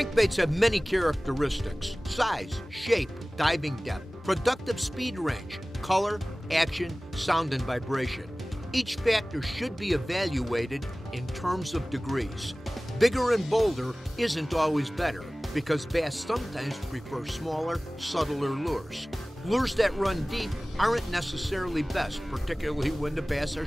Crankbaits have many characteristics size, shape, diving depth, productive speed range, color, action, sound, and vibration. Each factor should be evaluated in terms of degrees. Bigger and bolder isn't always better because bass sometimes prefer smaller, subtler lures. Lures that run deep aren't necessarily best, particularly when the bass are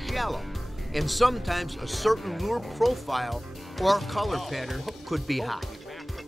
shallow. And sometimes a certain lure profile or color pattern could be hot.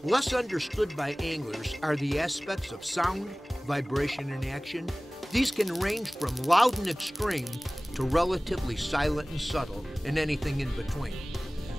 Less understood by anglers are the aspects of sound, vibration, and action. These can range from loud and extreme to relatively silent and subtle, and anything in between.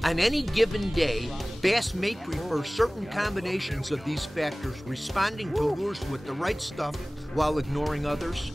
On any given day, bass may prefer certain combinations of these factors, responding to lures with the right stuff while ignoring others.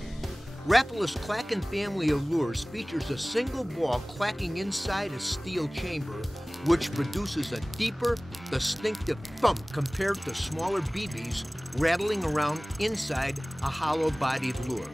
Rapala's Clackin family of lures features a single ball clacking inside a steel chamber, which produces a deeper, distinctive thump compared to smaller BBs rattling around inside a hollow-bodied lure.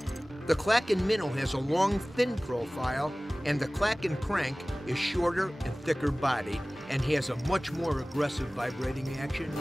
The Clackin minnow has a long, thin profile, and the Clackin crank is shorter and thicker bodied and has a much more aggressive vibrating action.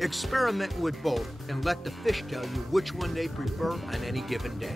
Experiment with both and let the fish tell you which one they prefer on any given day.